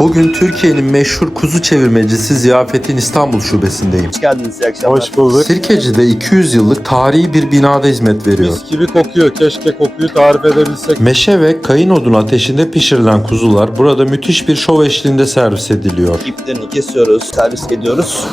Bugün Türkiye'nin meşhur kuzu çevirmecisi Ziyafet'in İstanbul şubesindeyim. Hoş geldiniz. İyi akşamlar. Hoş bulduk. Sirkeci'de 200 yıllık tarihi bir binada hizmet veriyor. Mis gibi kokuyor. Keşke kokuyu tarif edebilsek. Meşe ve kayın odun ateşinde pişirilen kuzular burada müthiş bir şov eşliğinde servis ediliyor. İplerini kesiyoruz, servis ediyoruz.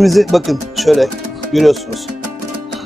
Bizi bakın şöyle görüyorsunuz.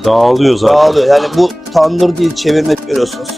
Dağılıyor zaten. Dağılıyor. Yani bu tandır değil çevirme görüyorsunuz.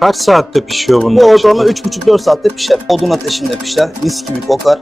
Kaç saatte pişiyor bunlar? Bu ortalama 3,5-4 saatte pişer. Odun ateşinde pişer. Mis gibi kokar.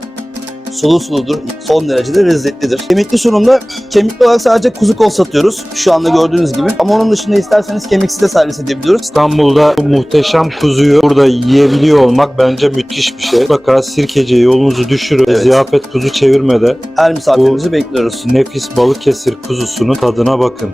Sulu suludur. Son derecede lezzetlidir. Kemikli sunumda kemikli olarak sadece kuzu kol satıyoruz. Şu anda gördüğünüz gibi. Ama onun dışında isterseniz kemiksiz de servis edebiliyoruz. İstanbul'da bu muhteşem kuzuyu burada yiyebiliyor olmak bence müthiş bir şey. Mutlaka Sirkeci'ye yolunuzu düşürün. Evet. Ziyafet kuzu çevirmede Her misafirimizi bekliyoruz. nefis Balıkesir kuzusunun tadına bakın.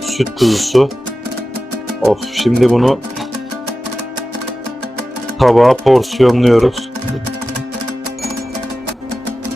Süt kuzusu. Of şimdi bunu tabağa porsiyonluyoruz.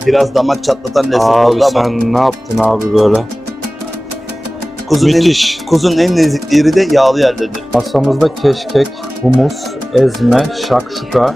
Biraz damak çatlatan lezzet Abi oldu ama sen ne yaptın abi böyle? kuzun en, Müthiş. kuzun en lezzetli yeri de yağlı yerleridir. Masamızda keşkek, humus, ezme, şakşuka,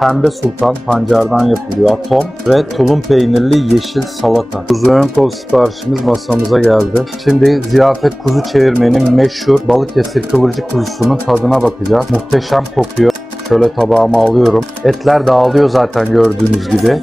pembe sultan pancardan yapılıyor atom ve tulum peynirli yeşil salata. Kuzu ön kol siparişimiz masamıza geldi. Şimdi ziyafet kuzu çevirmenin meşhur Balıkesir kıvırcık kuzusunun tadına bakacağız. Muhteşem kokuyor. Şöyle tabağıma alıyorum. Etler dağılıyor zaten gördüğünüz gibi.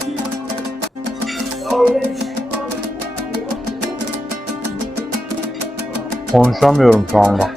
Konuşamıyorum şu anda.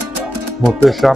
Muhteşem.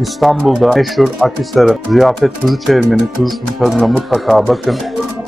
İstanbul'da meşhur Akisar'ın ziyafet kuzu çevirmenin kuzusunun tadına mutlaka bakın.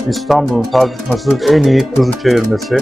İstanbul'un tartışmasız en iyi kuzu çevirmesi.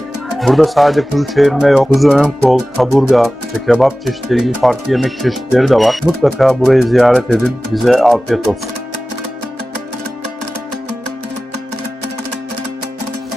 Burada sadece kuzu çevirme yok. Kuzu ön kol, kaburga, işte kebap çeşitleri gibi farklı yemek çeşitleri de var. Mutlaka burayı ziyaret edin. Bize afiyet olsun.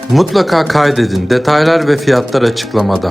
Mutlaka kaydedin. Detaylar ve fiyatlar açıklamada.